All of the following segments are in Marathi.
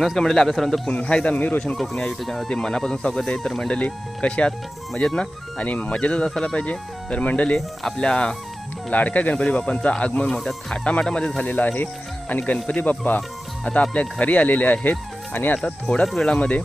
नमस्कार मंडळी आपल्या सर्वांचं पुन्हा एकदा मी रोशन कोकणी या यूट्यूब चॅनलवरती मनापासून स्वागत आहे. तर मंडळी कशी आहात? मजेत ना? आणि मजेतच असायला पाहिजे. तर मंडळी आपल्या लाडक्या गणपती बाप्पांचं आगमन मोठ्या थाटामाटामध्ये झालेलं आहे. आणि गणपती बाप्पा आता आपल्या घरी आलेले आहेत. आणि आता थोड्याच वेळामध्ये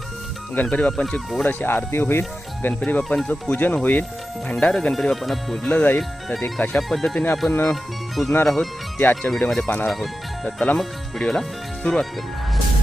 गणपती बाप्पांची गोड अशी आरती होईल. गणपती बाप्पांचं पूजन होईल. भंडार गणपती बाप्पांना पूजलं जाईल. तर ते कशा पद्धतीने आपण पूजणार आहोत ते आजच्या व्हिडिओमध्ये पाहणार आहोत. तर चला मग व्हिडिओला सुरुवात करूया.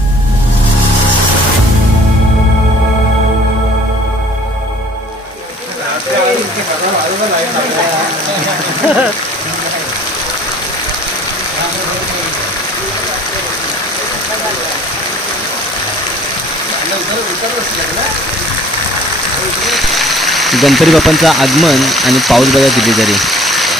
गणपती बाप्पांचं आगमन आणि पाऊस बघा किती तरी.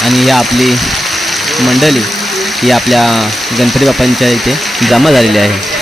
आणि ही आपली मंडळी ही आपल्या गणपती बाप्पांच्या इथे जमा झालेली आहे.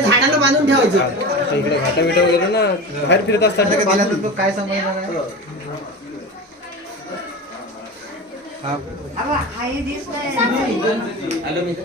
झाडाला बांधून ठेवायचं. इकडे घाटा बिटा वगैरे ना बाहेर फिरत असतात. काय समजणार नाही.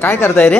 काय करताय रे?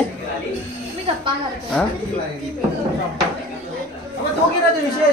हा?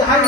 हा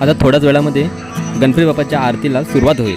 आता थोड्याच वेळामध्ये गणपती बाप्पाच्या आरतीला सुरुवात होईल.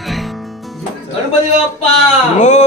गणपती बाप्पा! मोर्या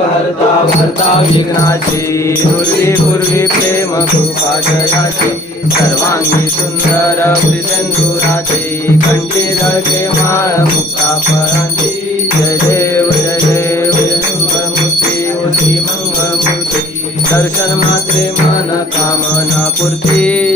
दुःखहर्ता भरता विघ्नाची. पूर्वी पूर्वी प्रेम कृपा जयाची सर्वांगी सुंदर सिंधुराची कंठी दळके माळ मुक्ता परांची जय देव जय देव जय मंगळमूर्ती होती मंगळमूर्ती दर्शन मात्रे मन कामना पूर्ती.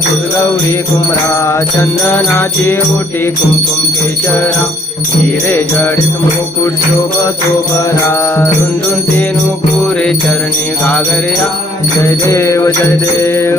कुमरा दुर्गौरी कुमरा चंदनाची ओटी कुमकुम केशरा. हिरे जडित मुकुट शोभ शोभरा रुंदून ते नुपुरे चरणी घागर्या जय देव जय देव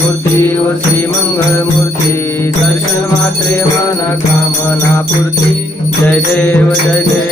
मूर्ती व श्री मंगळ मूर्ती दर्शन मात्रे मन कामना पूर्ती जय देव जय देव.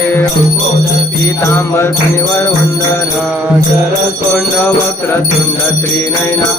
पीतांबर फणीवर वंदन शरसोंड वक्रतुंड त्रिनयना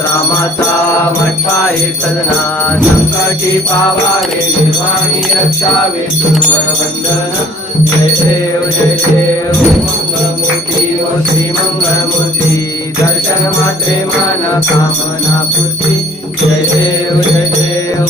रामाचा मठपाये सदना संकटी पावावे निर्वाणी रक्षावे सुरवर वंदना. जय देव जय देव मंगळमूर्ती ओ श्री मंगळमूर्ती दर्शन मात्रे मान कामना पूर्ती. जय देव जय देव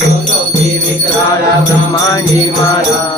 ती विक्राळा ब्रह्मांडी माळा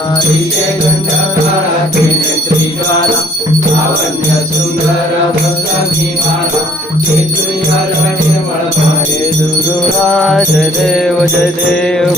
देव जय देव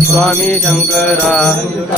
स्वामी शंकरा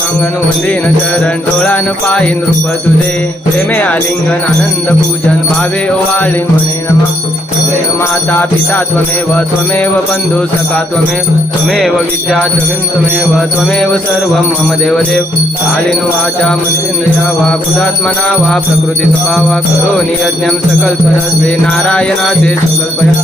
अंगण वंदीन चरण डोळ्यान पायी नृप तुझे प्रेमे आलिंगन आनंद पूजन भावे ओवाळी म्हणे नमा. त्वमेव माता पिता त्वमेव त्वमेव बन्धु सखा त्वमेव त्वमेव विद्या जगन् त्वमेव त्वमेव सर्वं मम देवदेव। कालिनुवाचा मन्दिन्द्रिया वा बुधात्मना वा प्रकृती वा करोनि यज्ञं सकल्पयस्वे नारायणादे सकल्पया।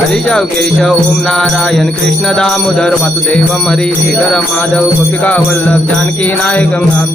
हरिशव केशव ओम नारायण कृष्ण दामोदर वासुदेवम हरी श्रीधर माधव गोपिका वल्लभ जानकी नायकम राम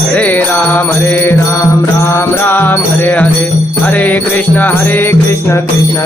हरे राम हरे राम राम राम हरे हरे। हरे कृष्ण हरे कृष्ण कृष्ण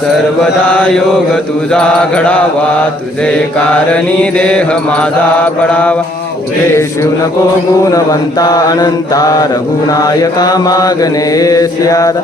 सर्वदा योग तुझा घडावा. तुझे कारणी देह माझा पडावा. तुझे शिव नको गुणवंता अनंता. रघुनायका मागणे स्यादा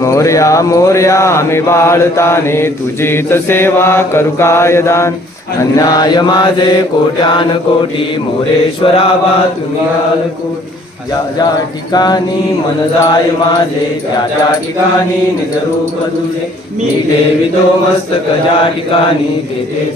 मोर्या मोर्या आम्ही बाळताने. तुझीच सेवा करू काय दान अन्याय माझे कोट्यान कोटी. मोरेश्वरा वा तुम्ही आल कोटी ज्या ज्या ठिकाणी मन जाय माझे त्या त्या ठिकाणी निज रूप तुझे. मी ठेवितो मस्तक ज्या ठिकाणी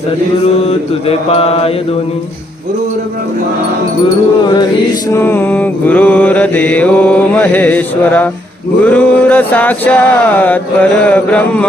सद्गुरु तुझे पाय दोन्ही. गुरुर ब्रह्मा गुरुर विष्णू गुरुर देव महेश्वरा. गुरुर साक्षात परब्रह्म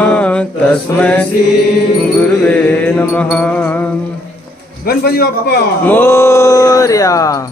तस्मै श्री गुरुवे नमः. गणपती बाप्पा. मोर्या.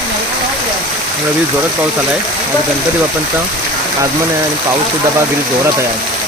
रवी जोरात पाऊस आलाय. आणि गणपती बाप्पांचा आगमन आहे आणि पाऊससुद्धा सुद्धा बघा जोरात आहे.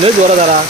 लय जोरात आला.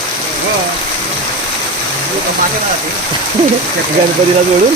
गणपतीला जोडून.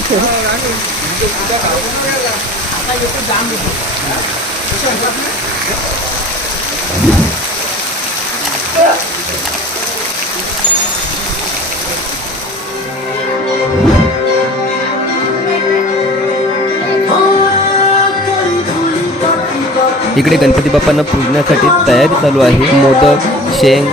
इकडे गणपती बाप्पांना पूजण्यासाठी तयारी चालू आहे. मोदक शेंग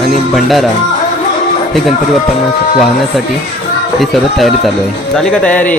आणि भंडारा हे गणपती बाप्पांना वाहण्यासाठी हे सर्व तयारी चालू आहे. झाली का तयारी?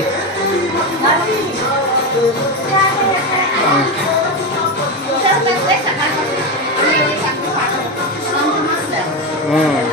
आणि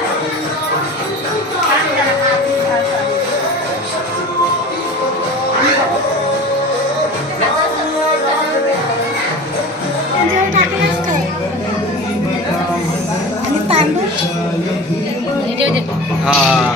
हा.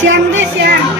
श्याम दे श्याम.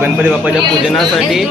गणपती बाप्पाच्या पूजनासाठी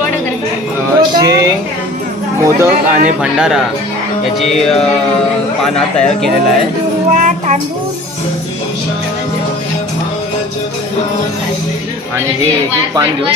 शेंग मोदक आणि भंडारा याची पान हा तयार केलेला आहे. आणि हे पान घेऊन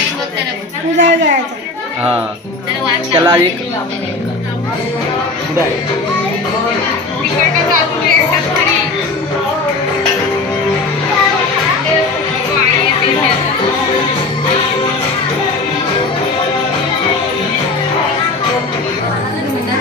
हा. त्याला एक?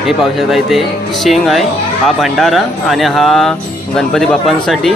हे पाहू शकता इथे शेंग आहे. हा भंडारा आणि हा गणपती बाप्पांसाठी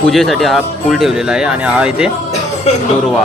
पूजेसाठी हा फूल ठेवलेला आहे आणि हा इथे दुर्वा.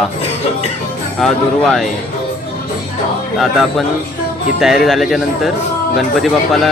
हा दुर्वा आहे. आता आपण ही तयारी झाल्याच्यानंतर गणपती बाप्पाला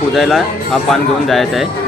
पूजायला हा पान घेऊन जायचं आहे.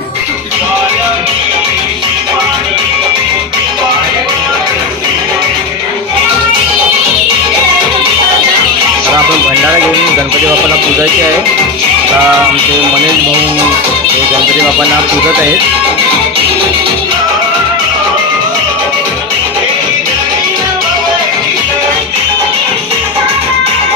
आता आपण भंडारा घेऊन गणपती बाप्पाला पूजायचे आहे. आमचे मनेश भाऊ हे गणपती बाप्पांना पूजत आहेत.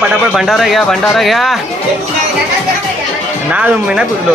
पटापट भंडारा घ्या भंडारा घ्या. ना मी नाही पुजलो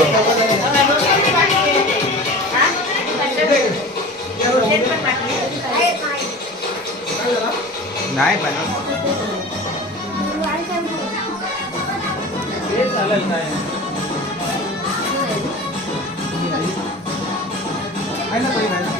नाही पण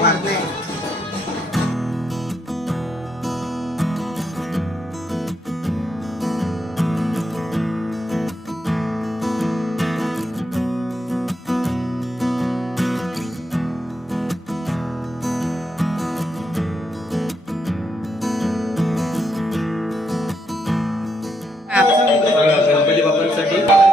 गणपती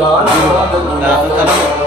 हा आहे दुर्वा. तर आता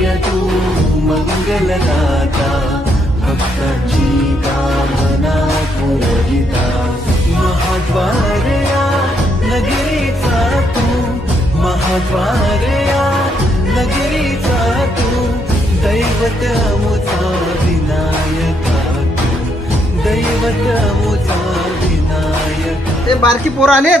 बारकी पोरं आलेत.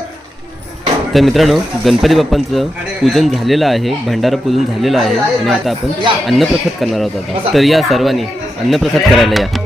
तर मित्रांनो गणपती बाप्पांचं पूजन झालेलं आहे भंडारा पूजन झालेलं आहे. आणि आता आपण अन्नप्रसाद करणार आहोत आता. तर या सर्वांनी अन्नप्रसाद करायला या.